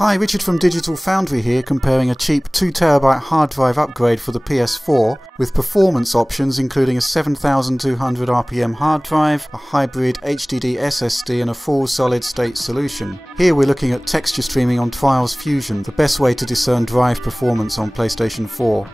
Hi, Richard from Digital Foundry here comparing a cheap 2TB hard drive upgrade for the PS4 with performance options including a 7200 RPM hard drive, a hybrid HDD SSD and a full solid state solution. Here we're looking at texture streaming on Trials Fusion, the best way to discern drive performance on PlayStation 4.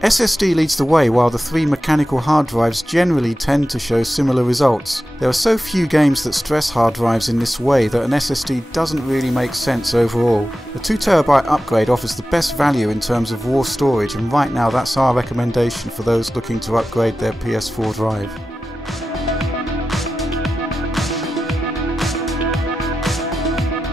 SSD leads the way while the three mechanical hard drives generally tend to show similar results. There are so few games that stress hard drives in this way that an SSD doesn't really make sense overall. The 2TB upgrade offers the best value in terms of raw storage and right now that's our recommendation for those looking to upgrade their PS4 drive.